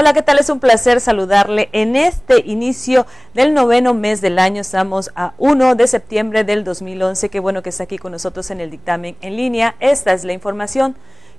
Hola, ¿qué tal? Es un placer saludarle en este inicio del noveno mes del año. Estamos a 1 de septiembre del 2011. Qué bueno que está aquí con nosotros en el dictamen en línea. Esta es la información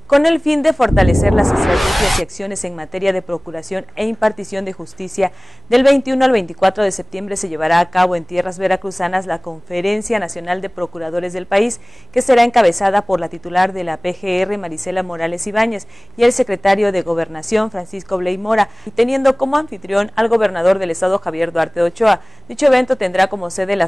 con el fin de fortalecer las estrategias y acciones en materia de procuración e impartición de justicia. Del 21 al 24 de septiembre se llevará a cabo en tierras veracruzanas la Conferencia Nacional de Procuradores del país, que será encabezada por la titular de la PGR, Marisela Morales Ibáñez, y el secretario de Gobernación, Francisco Bley Mora, teniendo como anfitrión al gobernador del estado, Javier Duarte Ochoa. Dicho evento tendrá como sede la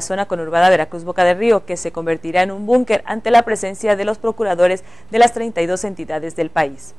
zona conurbada Veracruz Boca del Río, que se convertirá en un búnker ante la presencia de los procuradores de las 32 entidades del país.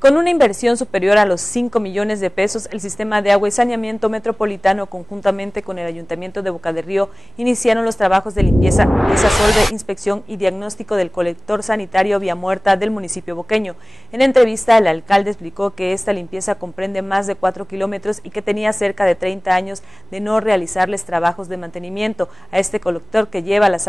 Con una inversión superior a los 5 millones de pesos, el sistema de agua y saneamiento metropolitano, conjuntamente con el Ayuntamiento de Boca del Río, iniciaron los trabajos de limpieza, desasolve, inspección y diagnóstico del colector sanitario Vía Muerta del municipio boqueño. En entrevista, el alcalde explicó que esta limpieza comprende más de 4 kilómetros y que tenía cerca de 30 años de no realizarles trabajos de mantenimiento a este colector que lleva las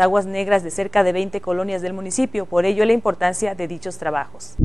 aguas negras de cerca de 20 colonias del municipio. Por ello, la importancia de dichos trabajos.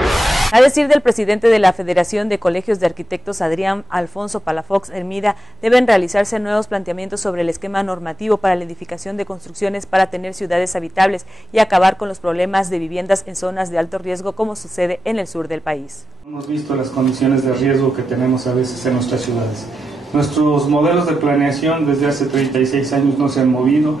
A decir del presidente de la Federación de Colegios de Arquitectos, Adrián Alfonso Palafox Hermida, deben realizarse nuevos planteamientos sobre el esquema normativo para la edificación de construcciones para tener ciudades habitables y acabar con los problemas de viviendas en zonas de alto riesgo como sucede en el sur del país. Hemos visto las condiciones de riesgo que tenemos a veces en nuestras ciudades. Nuestros modelos de planeación desde hace 36 años no se han movido.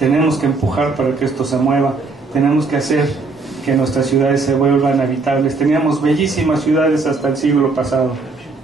Tenemos que empujar para que esto se mueva. Tenemos que hacer que nuestras ciudades se vuelvan habitables. Teníamos bellísimas ciudades hasta el siglo pasado.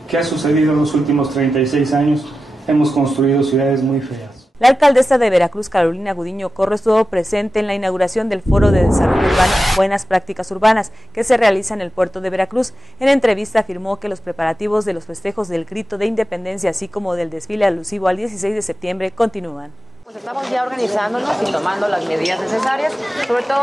¿Qué ha sucedido en los últimos 36 años? Hemos construido ciudades muy feas. La alcaldesa de Veracruz, Carolina Gudiño Corro, estuvo presente en la inauguración del Foro de Desarrollo Urbano Buenas Prácticas Urbanas, que se realiza en el puerto de Veracruz. En entrevista afirmó que los preparativos de los festejos del grito de independencia, así como del desfile alusivo al 16 de septiembre, continúan. Pues estamos ya organizándonos y tomando las medidas necesarias, sobre todo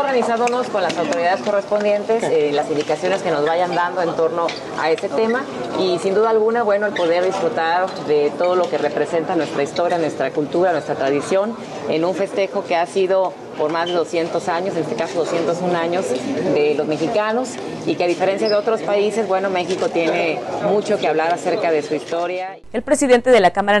organizándonos con las autoridades correspondientes, eh, las indicaciones que nos vayan dando en torno a ese tema. Y sin duda alguna, bueno, el poder disfrutar de todo lo que representa nuestra historia, nuestra cultura, nuestra tradición en un festejo que ha sido por más de 200 años, en este caso 201 años de los mexicanos y que a diferencia de otros países, bueno, México tiene mucho que hablar acerca de su historia. El presidente de la Cámara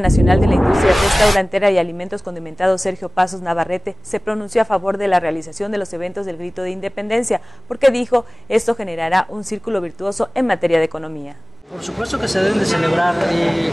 Nacional de la Industria Restaurantera y Alimentos Condimentados, Sergio Pasos Navarrete, se pronunció a favor de la realización de los eventos del Grito de Independencia, porque dijo esto generará un círculo virtuoso en materia de economía. Por supuesto que se deben de celebrar. Eh,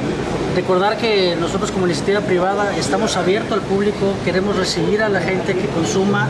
recordar que nosotros como iniciativa privada estamos abiertos al público, queremos recibir a la gente que consuma.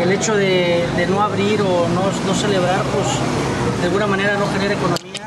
El hecho de, no abrir o no, celebrar, pues de alguna manera no genera economía.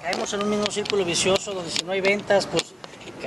Caemos en un mismo círculo vicioso donde si no hay ventas, pues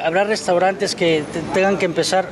habrá restaurantes que tengan que empezar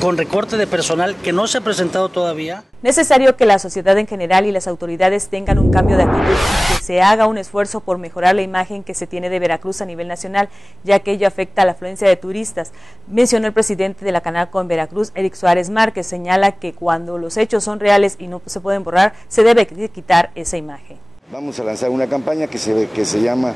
con recorte de personal que no se ha presentado todavía. Necesario que la sociedad en general y las autoridades tengan un cambio de actitud y que se haga un esfuerzo por mejorar la imagen que se tiene de Veracruz a nivel nacional, ya que ello afecta a la afluencia de turistas. Mencionó el presidente de la Canal con Veracruz, Eric Suárez Márquez, señala que cuando los hechos son reales y no se pueden borrar, se debe quitar esa imagen. Vamos a lanzar una campaña que se, que se llama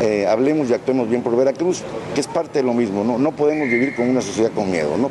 eh, Hablemos y Actuemos Bien por Veracruz, que es parte de lo mismo, ¿no? No podemos vivir con una sociedad con miedo, ¿no?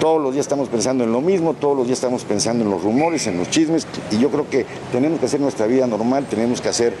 Todos los días estamos pensando en lo mismo, todos los días estamos pensando en los rumores, en los chismes, y yo creo que tenemos que hacer nuestra vida normal, tenemos que hacer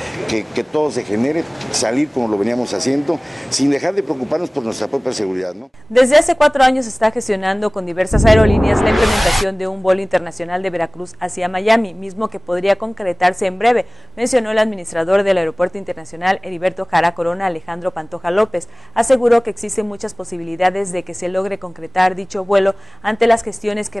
que, todo se genere, salir como lo veníamos haciendo, sin dejar de preocuparnos por nuestra propia seguridad. ¿no? Desde hace cuatro años está gestionando con diversas aerolíneas la implementación de un vuelo internacional de Veracruz hacia Miami, mismo que podría concretarse en breve, mencionó el administrador del Aeropuerto Internacional Heriberto Jara Corona, Alejandro Pantoja López. Aseguró que existen muchas posibilidades de que se logre concretar dicho vuelo ante las gestiones que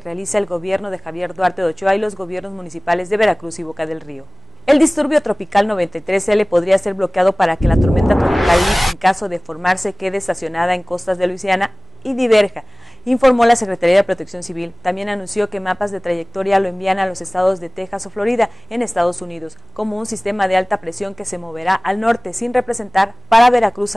realiza el gobierno de Javier Duarte de Ochoa y los gobiernos municipales de Veracruz y Boca del Río. El disturbio tropical 93L podría ser bloqueado para que la tormenta tropical en caso de formarse, quede estacionada en costas de Luisiana y diverja informó la Secretaría de Protección Civil. También anunció que mapas de trayectoria lo envían a los estados de Texas o Florida, en Estados Unidos, como un sistema de alta presión que se moverá al norte sin representar para Veracruz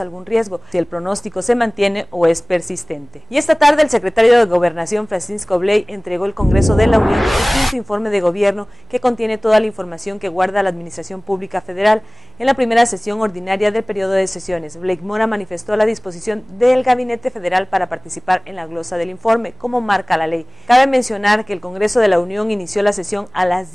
algún riesgo, si el pronóstico se mantiene o es persistente. Y esta tarde el secretario de Gobernación, Francisco Bley, entregó al Congreso de la Unión el quinto informe de gobierno que contiene toda la información que guarda la Administración Pública Federal. En la primera sesión ordinaria del periodo de sesiones, Blake Mora manifestó la disposición del Gabinete Federal para participar en la glosa del informe, como marca la ley. Cabe mencionar que el Congreso de la Unión inició la sesión a las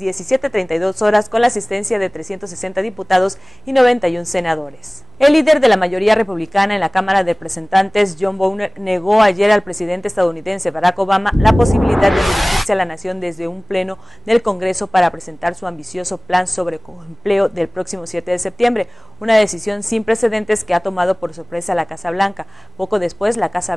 17.32 horas con la asistencia de 360 diputados y 91 senadores. El líder de la mayoría republicana en la Cámara de Representantes, John Bowner, negó ayer al presidente estadounidense Barack Obama la posibilidad de dirigirse a la nación desde un pleno del Congreso para presentar su ambicioso plan sobre empleo del próximo 7 de septiembre, una decisión sin precedentes que ha tomado por sorpresa la Casa Blanca. Poco después, la Casa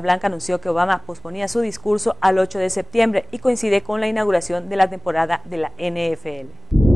Blanca anunció que Obama posponía su discurso al 8 de septiembre y coincide con la inauguración de la temporada de la NFL.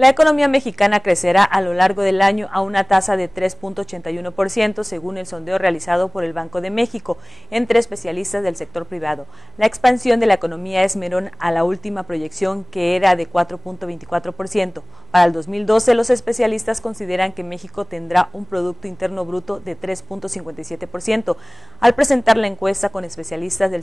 La economía mexicana crecerá a lo largo del año a una tasa de 3.81%, según el sondeo realizado por el Banco de México entre especialistas del sector privado. La expansión de la economía es menor a la última proyección, que era de 4.24%. Para el 2012, los especialistas consideran que México tendrá un Producto Interno Bruto de 3.57%. Al presentar la encuesta con especialistas del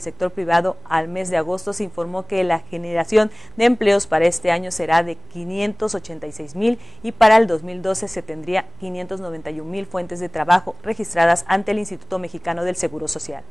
sector privado al mes de agosto, se informó que la generación de empleos para este año será de 580 mil y para el 2012 se tendría 591 mil fuentes de trabajo registradas ante el Instituto Mexicano del Seguro Social.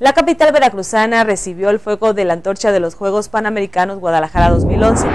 La capital veracruzana recibió el fuego de la antorcha de los Juegos Panamericanos Guadalajara 2011,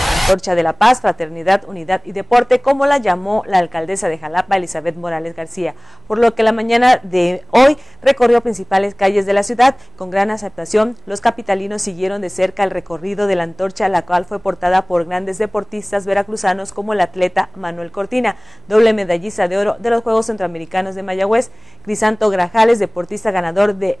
antorcha de la paz, fraternidad, unidad y deporte, como la llamó la alcaldesa de Jalapa, Elizabeth Morales García, por lo que la mañana de hoy recorrió principales calles de la ciudad. Con gran aceptación, los capitalinos siguieron de cerca el recorrido de la antorcha, la cual fue portada por grandes deportistas veracruzanos como el atleta Manuel Cortina, doble medallista de oro de los Juegos Centroamericanos de Mayagüez, Crisanto Grajales, deportista ganador de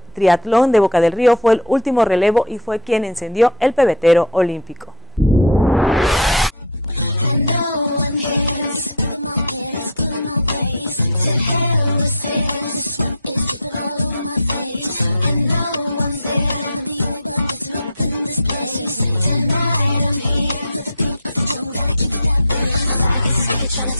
triatlón, de Boca del Río fue el último relevo y fue quien encendió el pebetero olímpico.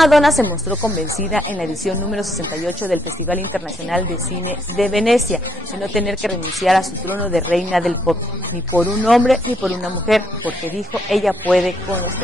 Madonna se mostró convencida en la edición número 68 del Festival Internacional de Cine de Venecia de no tener que renunciar a su trono de reina del pop, ni por un hombre ni por una mujer, porque dijo ella puede con los.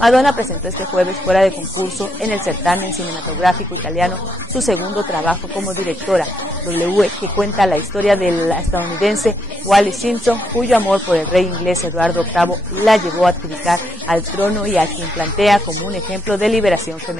Madonna presentó este jueves fuera de concurso en el certamen cinematográfico italiano su segundo trabajo como directora, W, que cuenta la historia de la estadounidense Wally Simpson, cuyo amor por el rey inglés Eduardo VIII la llevó a adjudicar al trono y a quien plantea como un ejemplo de liberación femenina.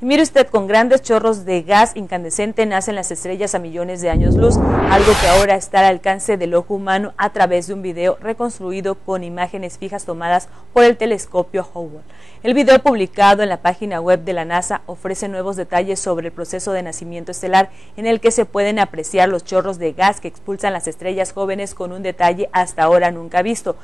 Mire usted, con grandes chorros de gas incandescente nacen las estrellas a millones de años luz, algo que ahora está al alcance del ojo humano a través de un video reconstruido con imágenes fijas tomadas por el telescopio Hubble. El video publicado en la página web de la NASA ofrece nuevos detalles sobre el proceso de nacimiento estelar en el que se pueden apreciar los chorros de gas que expulsan las estrellas jóvenes con un detalle hasta ahora nunca visto.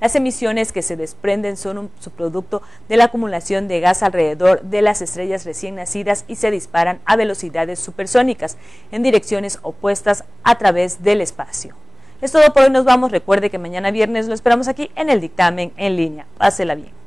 Las emisiones que se desprenden son un subproducto de la acumulación de gas alrededor de las estrellas recién nacidas y se disparan a velocidades supersónicas en direcciones opuestas a través del espacio. Es todo por hoy, nos vamos. Recuerde que mañana viernes lo esperamos aquí en el dictamen en línea. Pásela bien.